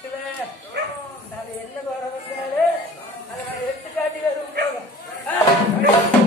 கட்டுவேன் நான் என்ன வர வந்தாலும் அதை நான் எடுத்துக்காட்டி வரும்